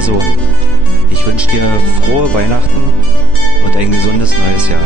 Sohn. Ich wünsche dir frohe Weihnachten und ein gesundes neues Jahr.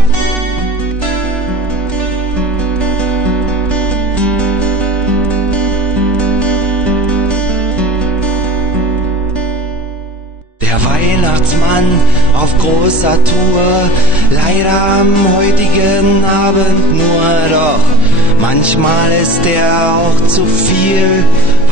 Der Weihnachtsmann auf großer Tour, leider am heutigen Abend nur, doch manchmal ist er auch zu viel.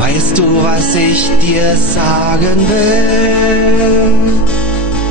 Weißt du, was ich dir sagen will?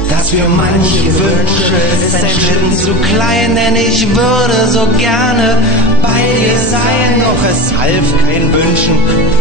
Dass für manche Wünsche ist ein Schlitten zu klein, denn ich würde so gerne bei dir sein. Doch es half kein Wünschen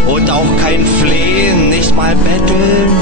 und auch kein Flehen, nicht mal betteln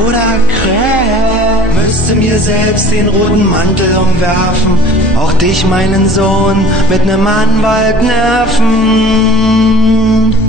oder Krähen. Müsste mir selbst den roten Mantel umwerfen, auch dich, meinen Sohn, mit nem Anwalt nerven.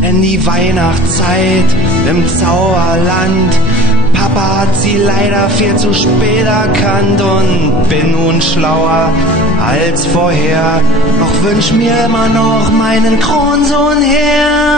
In die Weihnachtszeit im Zauberland. Papa hat sie leider viel zu spät erkannt und bin nun schlauer als vorher. Doch wünsch mir immer noch meinen Kronsohn her.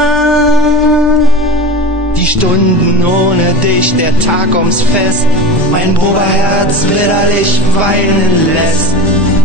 Stunden ohne dich, der Tag ums Fest, mein Bruderherz bitterlich weinen lässt.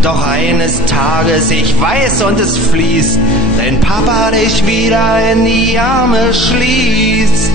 Doch eines Tages, ich weiß und es fließt, dein Papa dich wieder in die Arme schließt.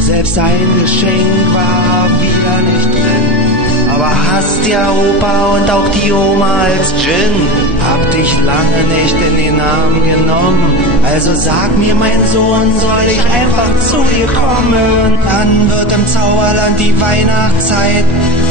Selbst ein Geschenk war wieder nicht drin. Aber hast ja Opa und auch die Oma als Gin. Hab dich lange nicht in den Arm genommen. Also sag mir, mein Sohn, soll ich einfach zu dir kommen? Dann wird im Zauberland die Weihnachtszeit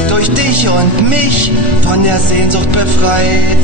durch dich und mich von der Sehnsucht befreit.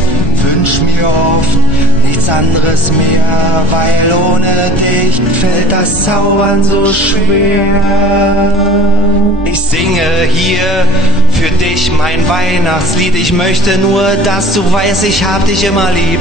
Wünsch mir oft nichts anderes mehr, weil ohne dich fällt das Zaubern so schwer. Ich singe hier für dich mein Weihnachtslied. Ich möchte nur, dass du weißt, ich hab dich immer lieb.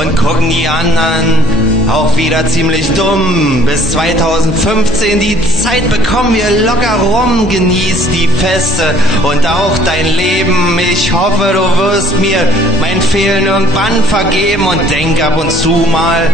Und gucken die anderen auch wieder ziemlich dumm. Bis 2015 die Zeit bekommen wir locker rum. Genieß die Feste und auch dein Leben. Ich hoffe, du wirst mir mein Fehlen irgendwann vergeben und denk ab und zu mal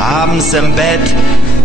abends im Bett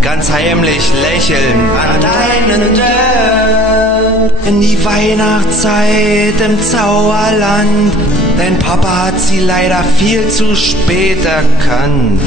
ganz heimlich lächeln an deinen Dörr. In die Weihnachtszeit im Zauberland. Dein Papa hat sie leider viel zu spät erkannt.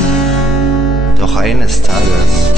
Doch eines Tages.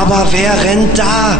Aber wer rennt da?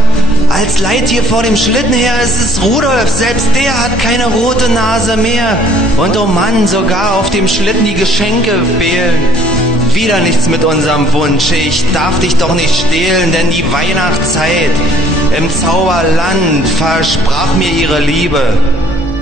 Als Leittier vor dem Schlitten her ist es Rudolf, selbst der hat keine rote Nase mehr. Und oh Mann, sogar auf dem Schlitten die Geschenke fehlen. Wieder nichts mit unserem Wunsch, ich darf dich doch nicht stehlen, denn die Weihnachtszeit im Zauberland versprach mir ihre Liebe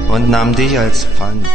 und nahm dich als Pfand.